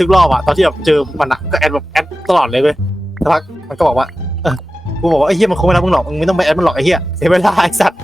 ทุกรอบอะตอนที่แบบเจอมันอะก็แอดแบบแอดตลอดเลยเว้ยสักพักมันก็บอกว่าเออกูบอกว่าไอ้เหี้ยมันคงไม่รับมึงหรอกมึงไม่ต้องไปแอดมันหรอกไอ้เหี้ยเสียเวลาไอ้สัตว์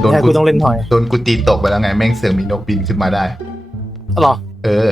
โดนแค่กูกูต้องเล่นถอยโดนกูตีตกไปแล้วไงแม่งเสือกมีนกบินขึ้นมาได้ หรอเออ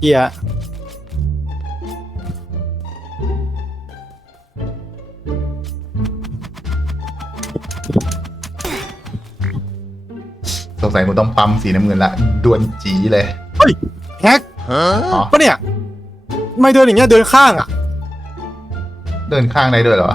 เหี้ยสงสัยกูต้องปั๊มสีน้ำเงินละดวนจีเลย แฮกอ๋อปะเนี่ยทำไม่เดินอย่างเงี้ยเดินข้างอะเดินข้างได้ด้วยเหรอ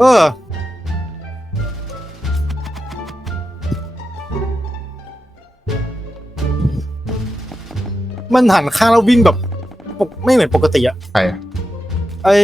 เออ มันหันข้างแล้ววิ่งแบบปกไม่เหมือนปกติอะใครอะไอ้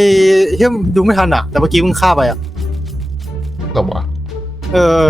เฮียดูไม่ทันอะแต่เมื่อกี้เพิ่งฆ่าไปอะหลบวะเออ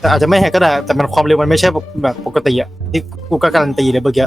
แต่อาจจะไม่แฮกก็ได้ แต่มันความเร็วมันไม่ใช่แบบปกติอะที่กูก็การันตีเลยเมื่อกี้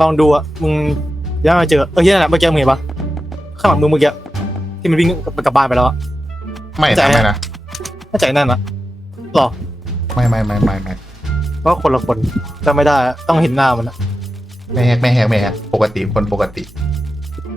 ลองดูอะมึงย่ามาเจอเออเฮียนั่นแหละเมื่อกี้มึงเห็นปะข้างหลังมึงเมื่อกี้ที่มันวิ่งไปกลับบ้านไปแล้วอะไม่ใจนะอะไม่นะน่าจะไอ้นั่นอะหรอไม่ไม่ไม่ไม่ไม่เพราะคนละคนจำไม่ได้อะต้องเห็นหน้ามันอะไม่แฮกไม่แฮกไม่แฮกปกติคนปกติ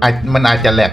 อาจมันอาจจะแหลก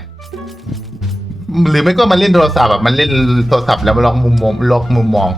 หรือไม่ก็มันเล่นโทรศัพท์แบบมันเล่นโทรศัพท์แล้วมันล็อกมุมมองล็อกมุมมอง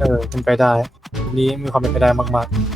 เออเป็นไปได้ นี่มีความเป็นไปได้มากๆเ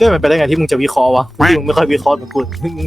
ชื่อมันไปได้ไงที่มึงจะวิเคราะห์วะที่มึงไม่ค่อยวิเคราะห์เหมือนกู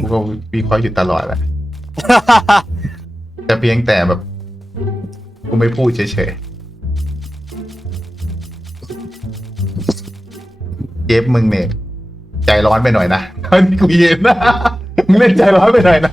กูก็วิเคราะห์อยู่ตลอดแหละแต่เพียงแต่แบบกูไม่พูดเฉยๆเกฟมึงเนี่ยใจร้อนไปหน่อยนะตอนนี้กูเย็นนะมึงเล่นใจร้อนไปหน่อยนะ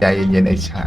ใจเย็นๆไอ้ชา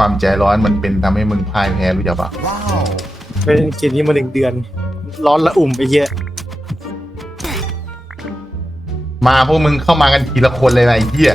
ความใจร้อนมันเป็นทำให้มึงพ่ายแพ้รู้จักปะเป็นเกมนี้มาหนึ่งเดือน ร้อนละอุ่มไปเหี้ยมาพวกมึงเข้ามากันทีละคนเลยนะไอ้เหี้ย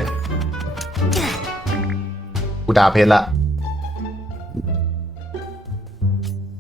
กูด่าเพชรละ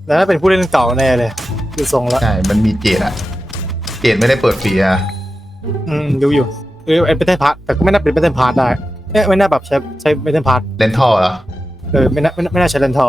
แล้วถ้าเป็นผู้เล่นเก่าแน่เลยดูทรงแล้ว ใช่ มันมีเจดอะเจดไม่ได้เปิดฟรีอะอืมดูอยู่เออเป็นเป็นพาร์ทแต่ก็ไม่น่าเป็นเป็นพาร์ทได้เอ๊ะไม่น่าแบบใช้ใช้เป็นพาร์ทเลนท่อเหรอ เออไม่น่าไม่น่าไม่น่าใช้เลนทอ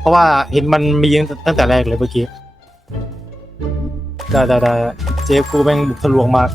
เพราะว่าเห็นมันมีตั้งแต่แรกเลยเมื่อกี้ได้ได้ได้เจฟกูแม่งบุกทะลวงมาก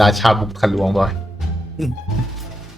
ราชาบุกทะลวงบอย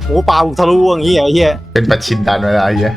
โอ้ปลาบุกทะลวงอย่างงี้เหรอไอ้เหี้ยเป็นปัจชินดันเวลาไอ้เหี้ย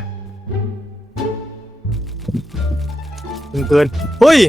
มึงเกินเฮ้ย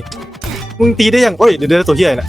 มึงตีได้ยังเฮ้ยเดี๋ยวเดี๋ยวตัวเฮียอะไรเนะ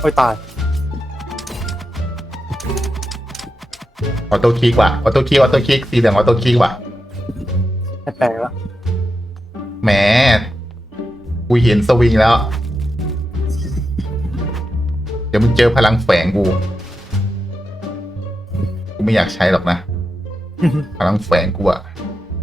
โอ้ยตายออโต้คีกว่ะออโต้คีกออโต้คีกสีเหลืองออโต้คีกว่ะ แปลกๆแล้วแหมกูเห็นสวิงแล้ว เดี๋ยวมึงเจอพลังแฝงกู กูไม่อยากใช้หรอกนะ พลังแฝงกูอะ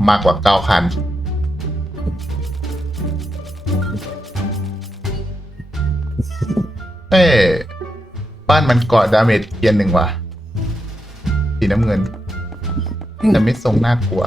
มากกว่าเก้าคัน เอ้บ้านมันเกาะดาเมจเกียร์หนึ่งว่ะ สีน้ำเงิน แต่ไม่ทรงน่ากลัว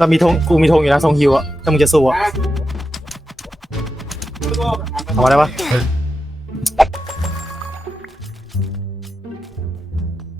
เรามีธงกูมีธงอยู่นะธงฮิวอะถ้ามึงจะสู้อะทำอะไรวะ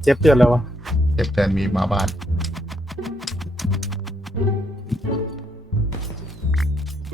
เจ็บเตือนเลยวะเจ็บเตือนมีมาบ้าน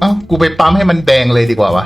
เอ้ากูไปปั๊มให้มันแดงเลยดีกว่าวะ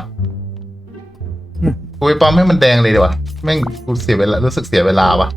กูไปปั๊มให้มันแดงเลยดีกว่าแม่งกูเสียเวลารู้สึกเสียเวลาวะ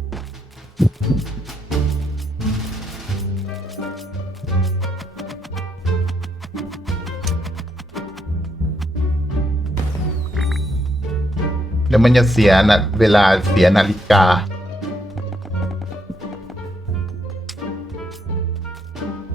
ดี๋ยวมันจะเสียนะเวลาเสียนาฬิกา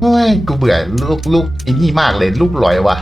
เฮ้ยกูเบื่อลูกลูกอ้นี่มากเลย ลูกหลอยว่ะ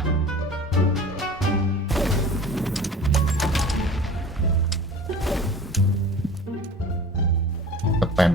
สแปม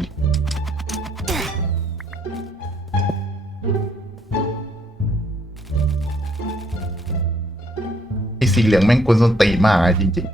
ไอ้สีเหลืองแม่งกวนส้นตีนมากอะจริง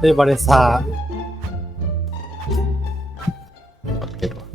ได้บริษาๆประเภทว่ะ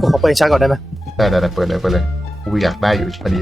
กูขอเปิดชาร์จก่อนได้ไหมได้ได้ได้เปิดเลยเปิดเลยกูอยากได้อยู่พอดี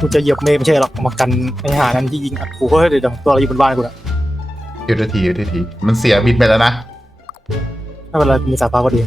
กูจะเหยียบเมฆไม่ใช่หรอกเอามากันไอ้หานั้นที่ยิงอัดกูก็เดี๋ยวตัวเราอยู่บนบ้านกูละเดี๋ยวทีเดี๋ยวทีมันเสียบิดไปแล้วนะ ไม่เป็นไรมีสายฟ้าพอดี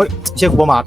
โอ้ยเชื่อกูประมาท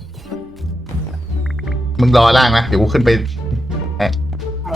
มึงรอล่างนะ เดี๋ยวกูขึ้นไป ได้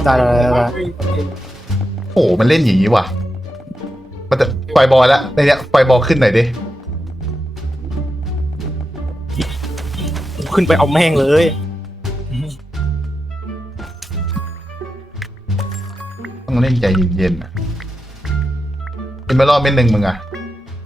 ได้ได้ได้โอ้โหมันเล่นอย่างนี้ว่ะ มันจะปล่อยบอลแล้วในเนี้ยปล่อยบอลขึ้นหน่อยดิ กูขึ้นไปเอาแม่งเลยต้องเล่นใจเย็นๆนะเป็นมารอบเม็ดหนึ่งมึงอะ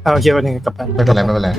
เอาเชียร์ไปหนึ่งกลับไปไม่เป็นไรไม่เป็นไร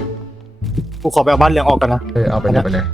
กูขอไปเอาบ้านเหลืองออกกันนะเออเอาไปเลยไปเลย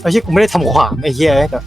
ไอ้เชี่ยกูไม่ได้ทำขวางไอ้เหี้ยแต่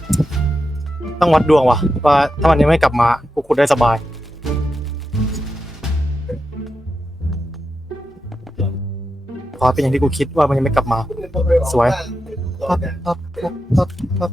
ต้องวัดดวงว่ะว่าถ้ามันยังไม่กลับมากูขุดได้สบายขอเป็นอย่างที่กูคิดว่ามันยังไม่กลับมา สวยปั๊บปั๊บปั๊บปั๊บปั๊บ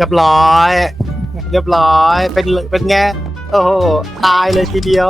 เรียบร้อย เรียบร้อย เป็น เป็นไงโอ้โห ตายเลยทีเดียว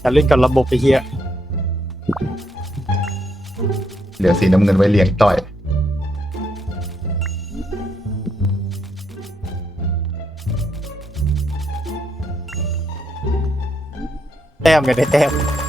อย่าเล่นกับระบบไปเฮียเหลือสีน้ำเงินไว้เลี้ยงต่อย แต้มอย่าได้แต้มเดี๋ยว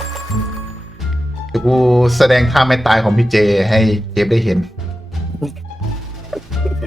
กูแสดงท่าไม่ตายของพี่เจให้เจฟได้เห็น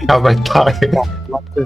ท่าไม่ตายล็อกคือ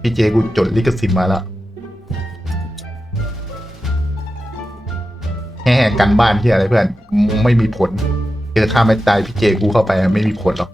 พี่เจกูจดลิขสิทธิ์มาแล้วแห่กันบ้านที่อะไรเพื่อน ไม่มีผล เจอท่าไม่ตายพี่เจกูเข้าไปไม่มีผลหรอก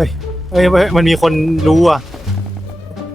เอ้ยเอ้ยมันมีคนรู้อะ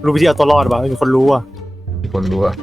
รู้วิธีเอาตัวรอดป่ะมีคนรู้อะมีคนรู้อะ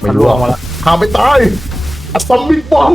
ไม่มันรู้รู้หรอออกกมาแล้วข้าไม่ตายอะตอมมิกบอม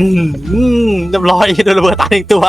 อืมอืมเรียบร้อยโดนระเบิดตายอีกตัว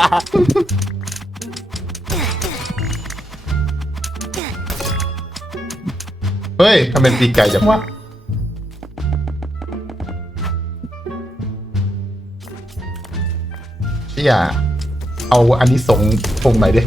เฮ้ยทำเป็นตีไก่จังวะ ชี่ยเอาอันนี้ส่งพงไหนอยดิ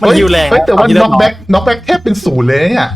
มันเฮ้ยยิวแรงเฮ้ยแต่ว่าเายิน็เลือกแบ็กน็อกแบ็กแทบเป็นศูนย์เลยเนี่ย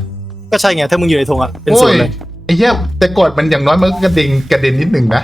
ก็ใช่ไงถ้ามึงอยู่ในธงอะเป็นศูนย์เลยโอ้ไอ้เหี้ยแต่กอดมันอย่างน้อยมันก็กระเด็นกระเด็นนิดหนึ่งนะ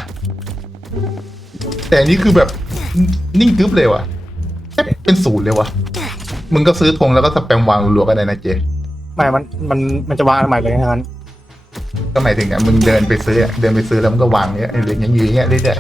แต่อันนี้คือแบบนิ่งกึ๊บเลยว่ะแทบเป็นศูนย์เลยว่ะมึงก็ซื้อธงแล้วก็สแปมวางรัวๆกันได้นะเจไม่มันมันมันจะวางอันใหม่เลยทั้งนั้น ก็หมายถึงอะมึงเดินไปซื้ออะเดินไปซื้อแล้วมึงก็วางเนี้ยไอ้เรื่องอย่างอย่างเงี้ยเรื่อย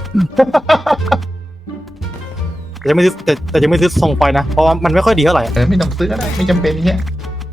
แต่จะไม่ซื้อแต่แต่จะไม่ซื้อส่งไปนะ เพราะว่ามันไม่ค่อยดีเท่าไหร่ๆเออไม่ต้องซื้อก็ได้ไม่จำเป็นเงี้ย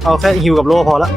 เอาแค่ฮิวกับโล่พอละ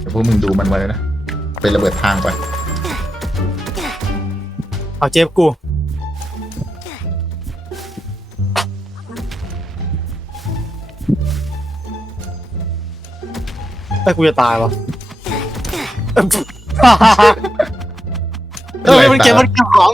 เดี๋ยวพวกมึงดูมันไว้เลยนะเป็นระเบิดทางไปเอาเจฟกู แต่กูจะตายวะเออมันเก็บมันเก็บของ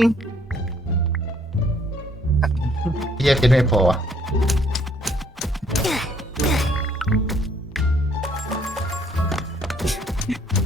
เหี้ยเป็นไม่พออะ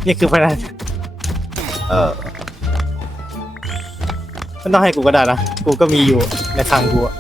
นี่คือพนันเออมันต้องให้กูก็ได้นะ กูก็มีอยู่ในคลังกูอะ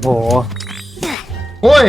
โห โอ้ย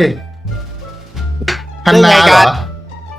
ฮันนาเหรอ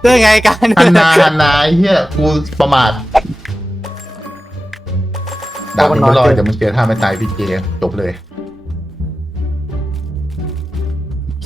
เรื่องไงกันฮันนาฮันนาไอ้เฮียกูประมาทดาบมันไม่รอดเดี๋ยวมึงเจอท่าไม่ตายพี่เจจบเลย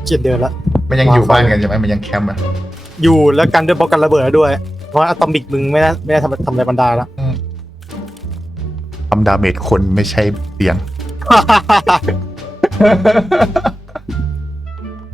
เกียดเดินละมันยังอยู่บ้านกันใช่ไหมมันยังแคมป์อะอยู่แล้วกันด้วยบล็อกกันระเบิดแล้วด้วย เพราะว่าอะตอมิกมึงไม่ได้ไม่ได้ทำทำอะไรมันได้แล้วทำดาเมจคนไม่ใช่เสียง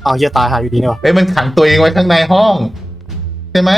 เอาเฮียตายหายอยู่ดีเนี่ยวะเอ้ยมันขังตัวเองไว้ข้างในห้อง ใช่ไหม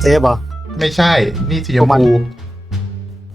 เซฟเหรอ ไม่ใช่ นี่สีชมประมาณพู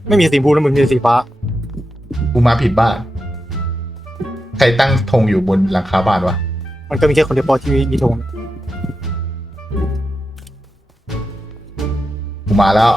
ไม่มีสีชมพูนะมึงมีสีฟ้า กูมาผิดบ้าน ใครตั้งธงอยู่บนหลังคาบ้านวะ มันก็มีแค่คนเดียวพอที่มีมีธงกูมาแล้ว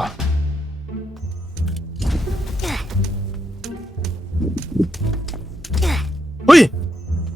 เฮ้ย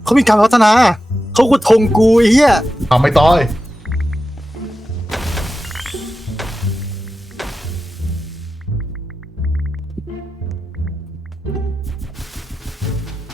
เขามีการพัฒนา เขาขุดธงกูไอ้เหี้ยเอาไม่ต้อย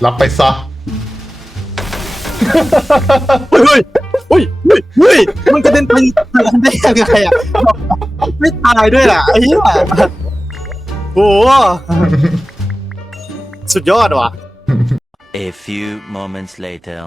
รับไปซะ เฮ้ยเฮ้ยเฮ้ยเฮ้ยมันกระเด็นไปได้ยังไงอะไม่ตายด้วยล่ะไอ้เหี้ยโอ้โหสุดยอดว่ะ A few moments later.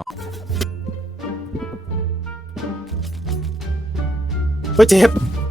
เฮ้ยเจ็บ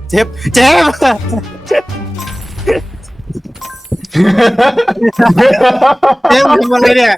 เจ็บ เจ็บ เจ็บทำอะไรเนี่ย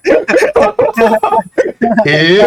เอ๊ะ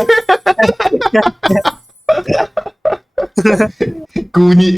กูนี่